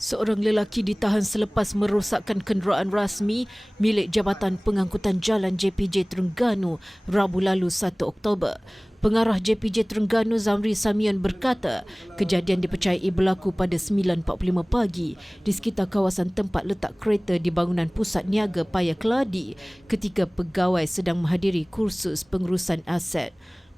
Seorang lelaki ditahan selepas merosakkan kenderaan rasmi milik Jabatan Pengangkutan Jalan JPJ Terengganu Rabu lalu 1 Oktober. Pengarah JPJ Terengganu Zamri Samian berkata, kejadian dipercayai berlaku pada 9.45 pagi di sekitar kawasan tempat letak kereta di bangunan pusat niaga Paya Keladi ketika pegawai sedang menghadiri kursus pengurusan aset.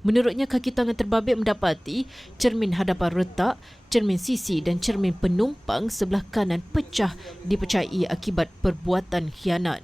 Menurutnya kaki tangan terbabit mendapati cermin hadapan retak, cermin sisi dan cermin penumpang sebelah kanan pecah dipercayai akibat perbuatan khianat.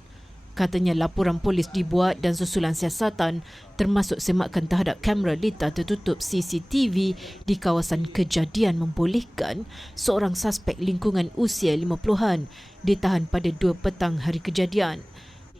Katanya laporan polis dibuat dan susulan siasatan termasuk semakan terhadap kamera lita tertutup CCTV di kawasan kejadian membolehkan seorang suspek lingkungan usia 50-an ditahan pada 2 petang hari kejadian.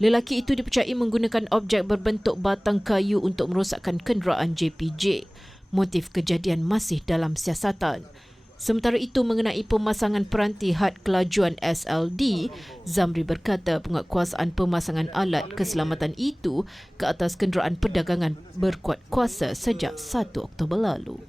Lelaki itu dipercayai menggunakan objek berbentuk batang kayu untuk merosakkan kenderaan JPJ. Motif kejadian masih dalam siasatan. Sementara itu mengenai pemasangan peranti had kelajuan SLD, Zamri berkata penguatkuasaan pemasangan alat keselamatan itu ke atas kenderaan perdagangan berkuat kuasa sejak 1 Oktober lalu.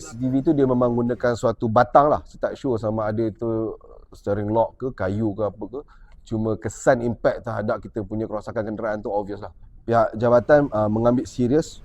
CCTV tu dia memang gunakan suatu batang lah. Saya tak sure sama ada itu steering lock ke kayu ke apa ke cuma kesan impact terhadap kita punya kerosakan kenderaan tu obvious lah. Pihak jabatan uh, mengambil serius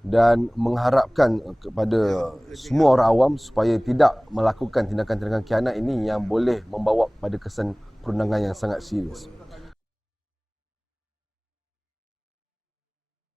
dan mengharapkan kepada semua orang awam supaya tidak melakukan tindakan-tindakan kianat ini yang boleh membawa pada kesan perundangan yang sangat serius.